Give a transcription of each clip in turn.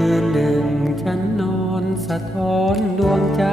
คืนหนึ่งฉันนอนสะท้อนดวงใจ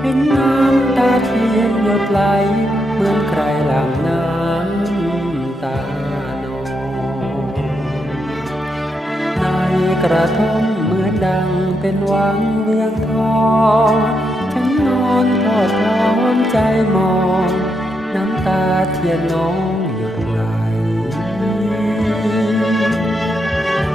เห็นน้ำตาเทียนหยดไหล เหมือนใครหลั่งน้ำตานองในกระท่อมเหมือนดังเป็นวังเวียงทองฉันนอนทอดทอนใจมอง น้ำตาเทียนน้องหยดไหล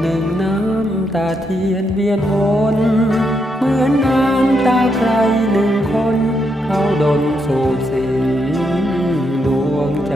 หนึ่งน้ำตาเทียนเวียนวนเหมือนน้ำตาใครหนึ่งคน เขาดนสู่สินดวงใจ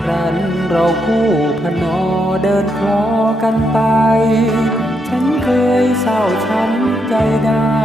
ครั้นเราคู่พนอเดินคลอกันไป ฉันเคยเศร้าช้ำใจได้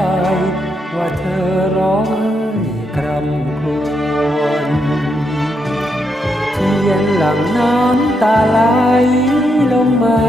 ว่าเธอร้องไห้ ยนหลังน้ำตาไหลลงมา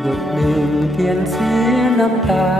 หยดหนึ่งเทียนเสียน้ำตา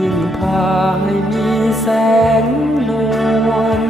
ยิ่งพาให้มีแสงนวล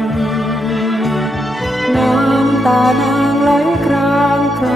น้ำตานางไหลครางคร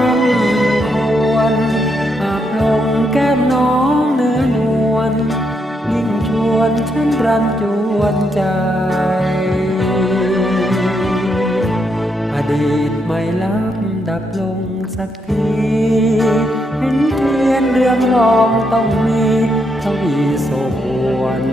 ำควรอาบลงแก้มน้องเนื้อนวลยิ่งชวนฉันรันจวนใจ ดีตไม่ลับดับลงสักทีเห็นเทียนเรื่องรองต้องมีทวีโสหวน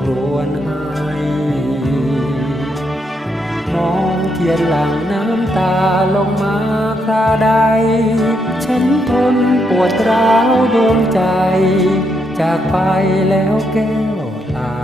ครวนให้มองเทียนหลังน้ำตาลงมาคราใด ฉันทนปวดร้าวดวงใจ จากไปแล้วแก้วตา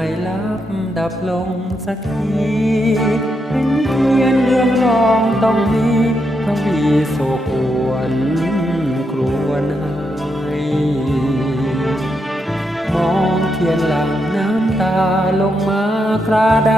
ไม่ลับดับลงสักทีเห็นเทียนเรื่องรองต้องมีทวีโศกวนครวนให้มองเทียนหลังน้ำตาลงมาคราใด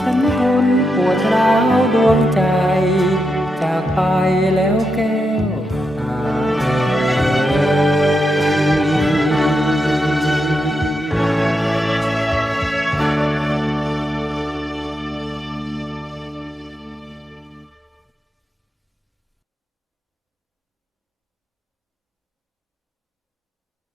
ฉันทนปวดร้าวดวงใจ จากไปแล้วแก้